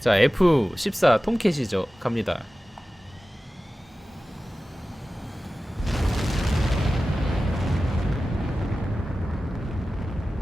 자 F14 통캣이죠 갑니다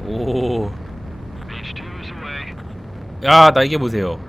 오. 야 날개 보세요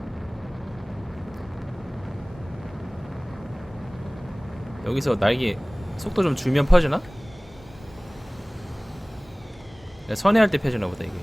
여기서 날개 속도 좀 줄면 펴지나? 야, 선회할 때 펴지나 보다 이게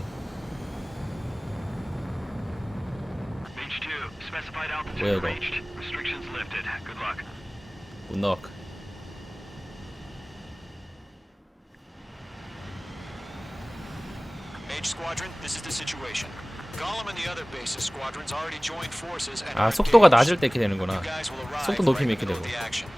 already joined forces and 아 속도가. 낮을 때 이렇게 되는구나 You guys will arrive 속도 높이면 in the 이렇게 되고 the action.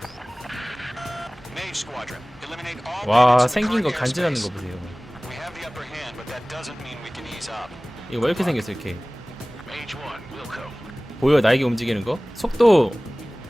Mage Squadron, eliminate all 와 생긴 거 간지나는. 거 보세요 We have the upper hand, but that doesn't mean we can ease up. 이거 왜 이렇게 생겼어 이렇게 Mage 1, Wilco. 보여 날개 움직이는 거? 속도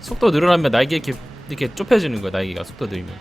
속도 늘어나면 날개 이렇게 이렇게 좁혀지는 거야 날개가 속도 늘면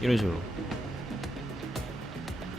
이런 식으로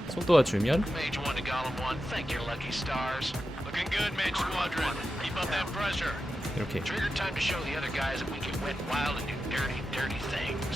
속도가 줄면 Mage 1 to Gollum 1, thank your lucky stars. Looking good, Mage Squadron. Keep up that pressure. 이렇게.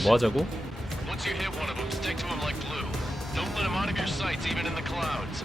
뭐 하자고? Once you hit one of them, stick to him like glue. Don't let him out of your sights, even in the clouds.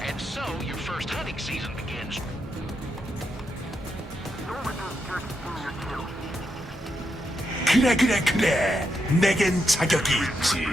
And so, your first hunting season begins. 그래 그래 그래 내겐 자격이 있지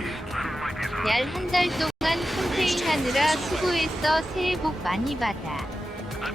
얄 한 달 동안 캠페인 하느라 수고했어. 새해 복 많이 받아.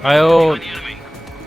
아유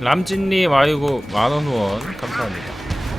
람진님 아이고 만원 후원 감사합니다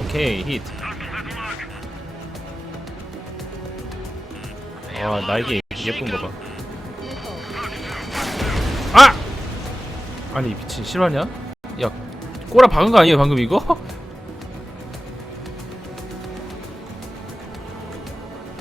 오케이 히트 아 날개 예쁜 거봐 아! 아니 미친 실화냐? 야 꼬라 박은 거 아니에요 방금 이거?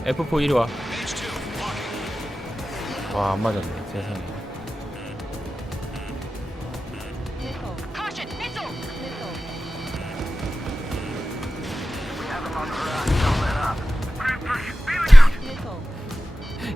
F4 이리 와 Mage 2, locking. 와, 안 맞았네, 세상에.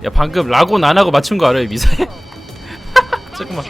야, 방금 라곤 안 하고 맞춘 거 알아요, 미사일? 잠깐만.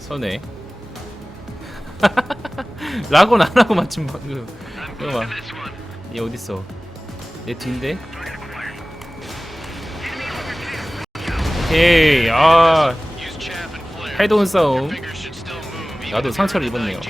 선해. 라곤 안 하고 맞춘 방금. 잠깐만. 얘 어딨어? 내 뒤인데? 오케이, 아. 헤드온 싸움. 나도 상처를 입었네요.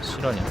실화냐?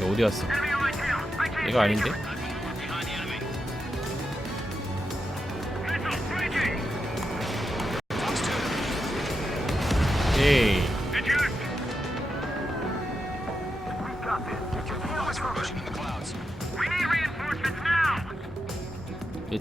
얘 어디 갔어? 얘가 아닌데?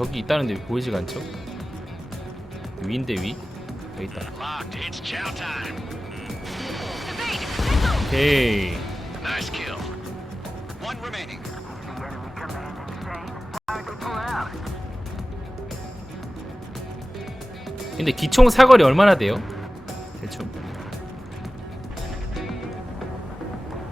얘 저기 있다는데 보이지가 않죠? 위인데 위? 여기 있다. 오케이. 근데 기총 사거리 얼마나 돼요? 대충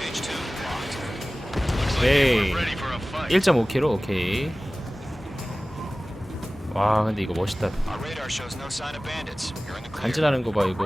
Mage 2, locked. 에이 1.5km 오케이 와 근데 이거 멋있다. 간지나는 거 봐 이거.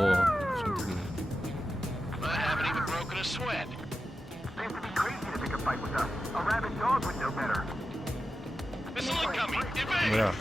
뭐야.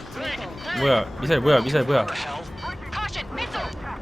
뭐야 미사일 뭐야 미사일 뭐야 What the hell?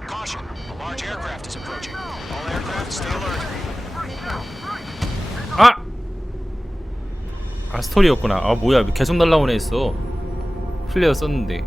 Caution! A large aircraft is approaching. All aircraft stay alert. 아! 아 스토리였구나. 아 뭐야. 계속 날라오네 했어. 플레이어 썼는데.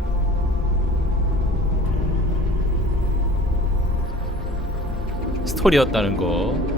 스토리였다는 거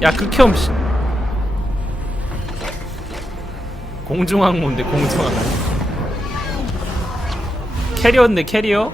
야 극혐 씨. 공중항모인데 공중항모. 캐리어인데 캐리어?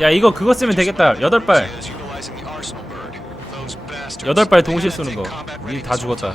야 이거 그거 쓰면 되겠다. 여덟 발 여덟 발 동시에 쏘는 거. ready 다 죽었다.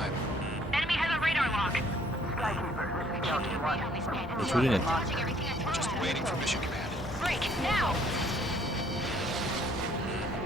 now.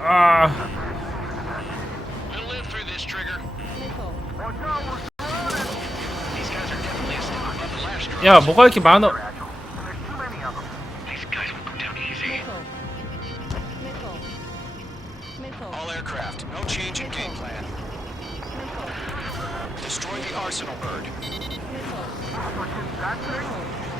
아. 야 뭐가 이렇게 많아 arsenal bird.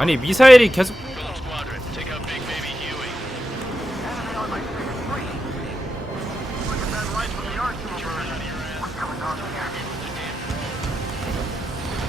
아니 미사일이 계속 Golem Squadron, take out Big Baby Huey.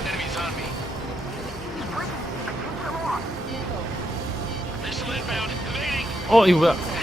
Enemies on me. Missile inbound, evading. 어 이거 뭐야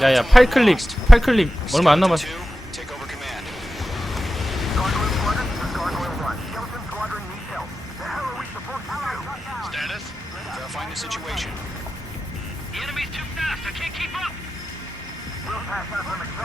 야야 8클릭 8클릭 얼마 안 남았어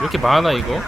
이렇게 많아 이거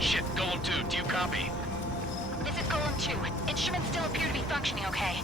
Shit, Golem 2, do you copy? This is Golem 2. Instruments still appear to be functioning okay.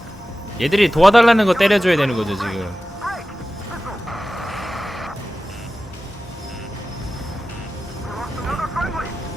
얘들이 도와달라는 거 때려줘야 되는 거죠 지금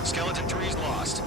Skeleton 3 is lost.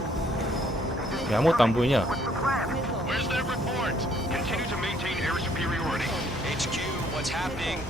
왜 아무것도 안 보이냐 Where's that report? Continue to maintain air superiority. HQ, what's happening?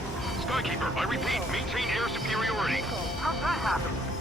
Skykeeper, I repeat, maintain air superiority. Uh,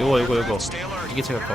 요거 요거 요거. 이게 제가 거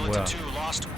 뭐야. 2 lost.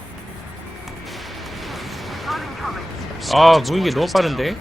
아 무인기 너무 빠른데.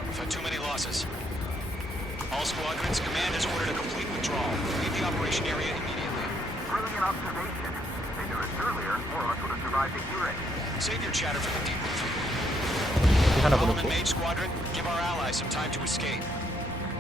하나 Golem 보냈고 and Mage Squadron, give our allies some time to escape.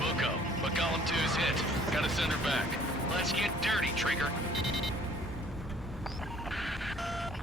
We'll go, but column 2's hit. Gotta send her back. Let's get dirty, Trigger.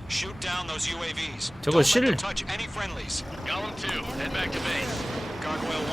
Shoot down those UAVs. 저거 Don't let 실- them touch any friendlies. Column 2, head back to base. Gargoyle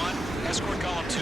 1, escort column 2.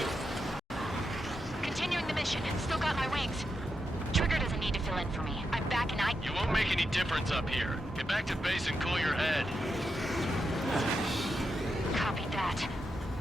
Continuing the mission. Still got my wings. Trigger doesn't need to fill in for me. I'm back and I... You won't make any difference up here. Get back to base and cool your head.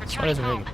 Returning 좀. 해야겠다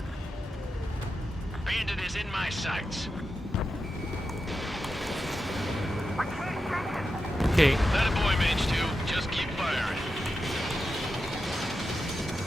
Bandit is in my sights. 오케이 That a boy, Mage 2. Just keep firing.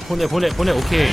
보내 보내 보내 오케이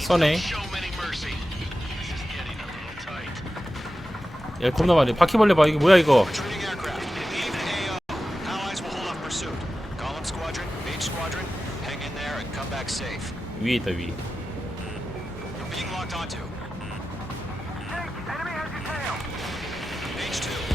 써네. don't show many mercy. This is getting a little tight. 야 겁나 많네 바퀴벌레 봐 이거 뭐야 이거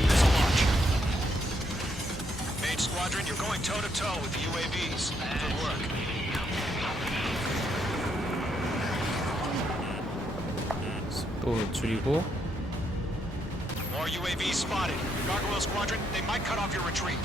missile launch. Mage Squadron, you're going toe to toe with the UAVs. Good work. 또 줄이고 More UAVs spotted. Gargoyle Squadron, they might cut off your retreat.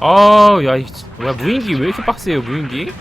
아야 이- 뭐야 무인기 왜 이렇게 빡세요 무인기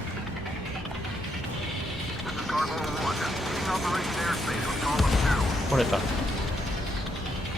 보냈다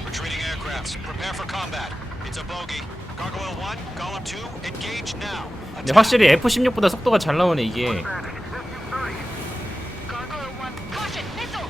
Retreating aircrafts, prepare for combat. It's a bogey. Gargoyle 1, Golem 2, engage now. 근데 확실히 F16보다 속도가 잘 나오네 이게 Gargoyle 1. Caution! Missile!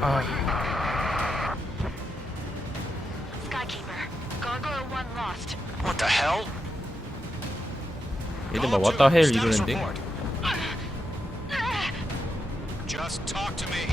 아 얘들 막 왔다 헬 이러는데 Just talk to me.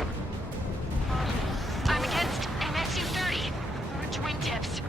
I'm against MSU-30. Orange wingtips.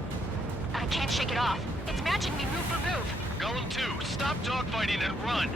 I can't shake it off. It's matching me move for move. Golem 2, stop dogfighting and run.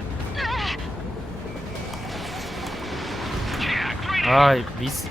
Yeah, great. 아 미스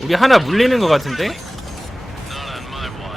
우리 하나 물리는 것 같은데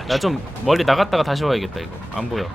나 좀 멀리 나갔다가 다시 와야겠다 이거. 안 보여.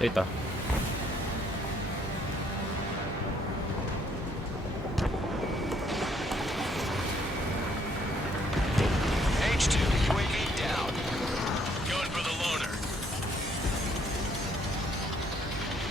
여기 있다.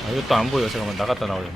아 이것도 안 보여. 잠깐만 나갔다 나오려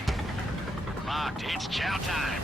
It's chow time.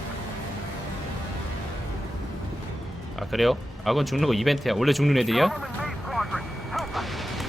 아 그래요? 아건 죽는 거 이벤트야. 원래 죽는 애들이야?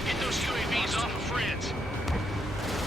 Get those UAVs off of friends.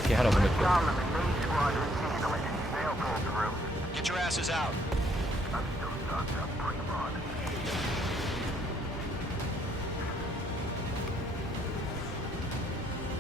이렇게 하나 보냈고. Get your asses out.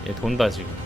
얘 돈다 지금.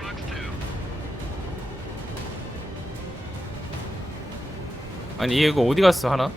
Bucks too. 아니 얘 이거 어디 갔어 하나?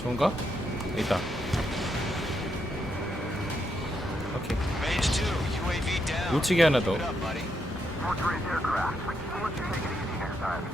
여기 있다. 오케이. Mage 2, UAV down. 우측에 하나 더. Keep it up, buddy. Fortress aircraft. We'll let you take it easy next time.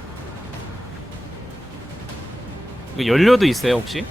이거 연료도 있어요 혹시?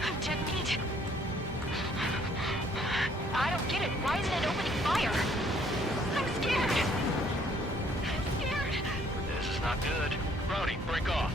I'm 10 feet. I don't get it. Why isn't it opening fire? I'm scared. I'm scared. This is not good. Rowdy, break off.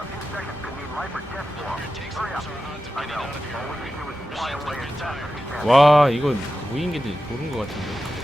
A few seconds could mean life or death for 'em. Takes Hurry up. us our odds of I getting know. out of here. All we can do is fly Machines away like as you're fast as tired. we can. 와 이거 무인기들 도는 것 같은데.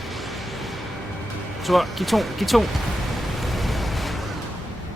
좋아 기총 기총.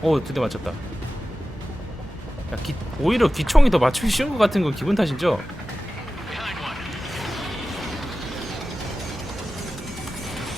오두 대 맞췄다. 야, 기, 오히려 기총이 더 맞추기 쉬운 것 같은 건 기분 탓이죠? Behind one.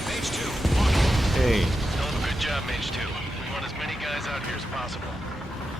Mage 2, 에이 Hell of a good job, Mage 2. We want as many guys out here as possible.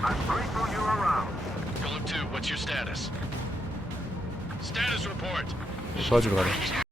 I'm grateful you're around. Golem 2, what's your status? Status report. 도와주러 가자.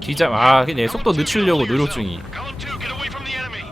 기자 아 그냥 속도 Golem 2, 늦추려고 노력. 중이. Golem 2, get away from the enemy.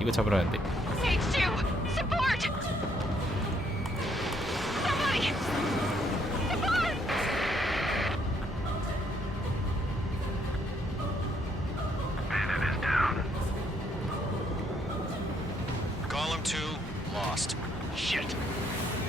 이거 잡으라는데. Stage two! Support! Somebody! Support! Bandit is down. Golem 2, lost. Shit.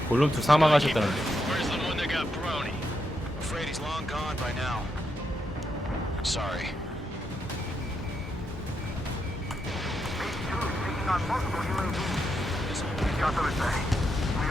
볼륨2 사망하셨다는데. Owe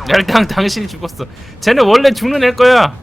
얄당 당신이 죽었어. 쟤는 원래 죽는 애 거야.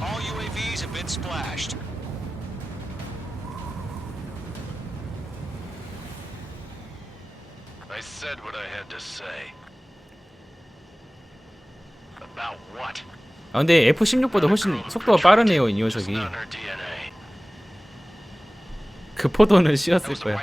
All UAVs have been splashed. I said what I had to say. About what? 아 근데 F16보다 훨씬 속도가 빠르네요 이 녀석이. not in her DNA. 그 포도는 씌었을 거야.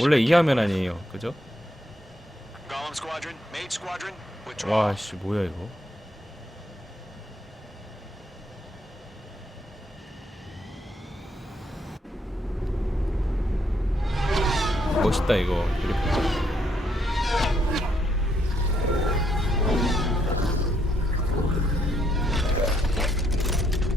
원래 이하면 아니에요, 그죠? 와, 씨 뭐야 이거? 멋있다 이거. 그래픽.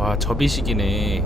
와 접이식이네.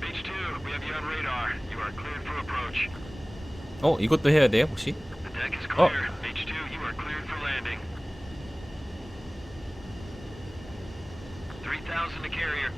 Mage 2, we have you on radar. You are cleared for approach. 어 이것도 해야 돼요 혹시? The deck is Oh. clear. Mage 2, you are cleared for landing. 3,000 to carrier.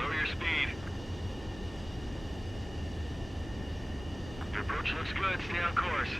Lower your speed. Your approach looks good. Stay on course.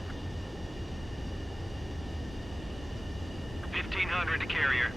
1,500 to carrier.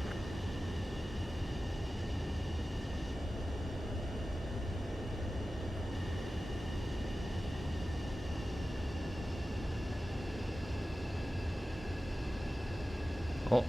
어?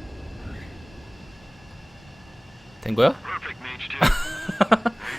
된 거야? Perfect, Mage 2. I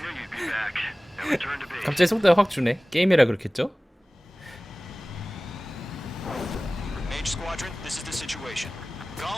knew you'd be back. Now return to base. 갑자기 속도가 확 주네. 게임이라 그렇겠죠?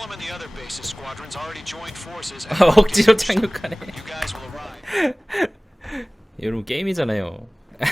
Gollum and the other bases squadrons already joined forces. and 억지로 착륙하네. You guys will arrive. 여러분 게임이잖아요.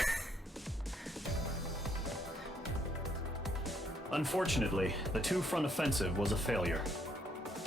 Unfortunately, the two-front offensive was a failure.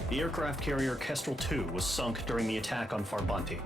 The aircraft carrier Kestrel II was sunk during the attack on Farbanti.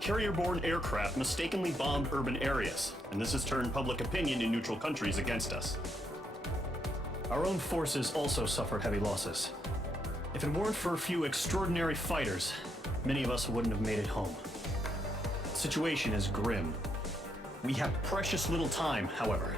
Carrier-borne aircraft mistakenly bombed urban areas, and this has turned public opinion in neutral countries against us. Our own forces also suffered heavy losses. if it weren't for a few extraordinary fighters, many of us wouldn't have made it home. The situation is grim. We have precious little time, however.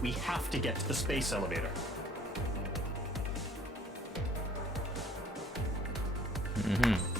We have to get to the space elevator. 음.